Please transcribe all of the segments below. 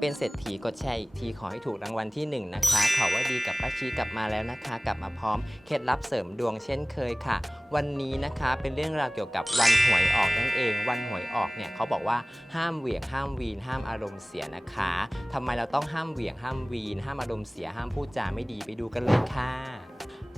เป็นเศรษฐีกดแชร์อีกทีขอให้ถูกรางวัลที่หนึ่งนะคะเขาว่าดีกับป้าชีกลับมาแล้วนะคะ กลับมาพร้อมเคล็ดลับเสริมดวงเช่นเคยค่ะ วันนี้นะคะเป็นเรื่องราวเกี่ยวกับวันหวยออกนั่นเอง วันหวยออกเนี่ยเขาบอกว่าห้ามเหวี่ยงห้ามวีนห้ามอารมณ์เสียนะคะทำไมเราต้องห้ามเหวี่ยงห้ามวีน ห้ามอารมณ์เสียห้ามพูดจาไม่ดีไปดูกันเลยค่ะ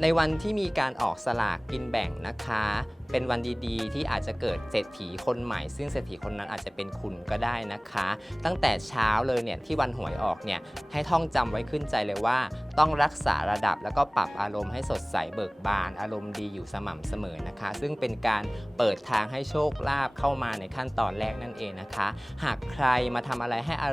ในวันที่มีการออกสลากกินแบ่งนะคะ เป็นวันดีๆ ที่อาจจะเกิดเศรษฐีคนใหม่ ซึ่งเศรษฐีคนนั้นอาจจะเป็นคุณก็ได้นะคะ ตั้งแต่เช้าเลยเนี่ยที่วันหวยออกเนี่ยให้ท่องจำไว้ขึ้นใจเลยว่า ต้องรักษาระดับแล้วก็ปรับอารมณ์ให้สดใสเบิกบาน อารมณ์ดีอยู่สม่ำเสมอนะคะ ซึ่งเป็นการเปิดทางให้โชคลาภเข้ามาในขั้นตอนแรกนั่นเองนะคะ หากใครมาทำอะไรให้อา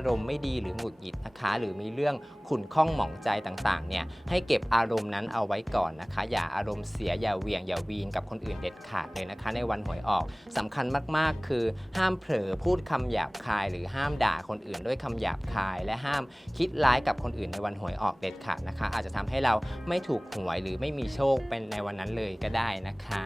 รมณ์ไม่ดีหรือหงุดหงิดนะคะ หรือมีเรื่องขุ่นข้องหมองใจต่างๆเนี่ยให้เก็บอารมณ์นั้นเอาไว้ก่อนนะคะ อย่าอารมณ์เสียอย่าเหวี่ยงอย่าวีนกับคนอื่นเด็ดขาดเลยนะคะ ในวันหวยออกสำคัญมากๆ คือห้ามเผลอพูดคำหยาบคาย หรือห้ามด่าคนอื่นด้วยคำหยาบคาย และห้ามคิดร้ายกับคนอื่นในวันหวยออกเด็ดขาดนะคะอาจจะทำให้เราไม่ถูกหวยหรือไม่มีโชคเป็นในวันนั้นเลยก็ได้นะคะ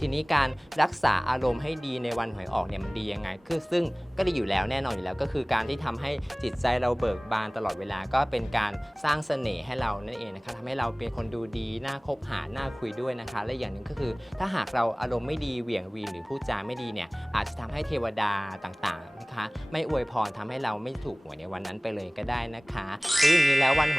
ทีนี้การรักษาอารมณ์ให้ดีในวันหวยออกเนี่ยมันดียังไงคือซึ่งก็ดีอยู่แล้วแน่นอนอยู่แล้วก็คือการที่ทำให้จิตใจเราเบิกบานตลอดเวลาก็เป็นการสร้างเสน่ห์ให้เรานั่นเองนะคะทำให้เราเป็นคนดูดีน่าคบหาน่าคุยด้วยนะคะ และอย่างหนึ่งก็คือ ถ้าหากเราอารมณ์ไม่ดีเหวี่ยงวีนหรือพูดจาไม่ดีเนี่ยอาจจะทำให้เทวดาต่างๆนะคะไม่อวยพรทำให้เราไม่ถูกหวยในวันนั้นไปเลยก็ได้นะคะหรืออย่างนี้แล้ววันห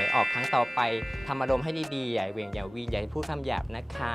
วยออกครั้งต่อไปทำอารมณ์ให้ดีๆอย่าเวียงอย่าวีนอย่าพูดคำหยาบนะคะ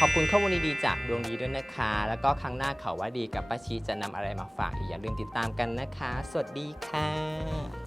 ขอบคุณข้อมูลดีๆจากดวงดีด้วยนะคะ แล้วก็ครั้งหน้าเขาว่าดีกับป้าชีจะนำอะไรมาฝากอีกอย่าลืมติดตามกันนะคะ สวัสดีค่ะ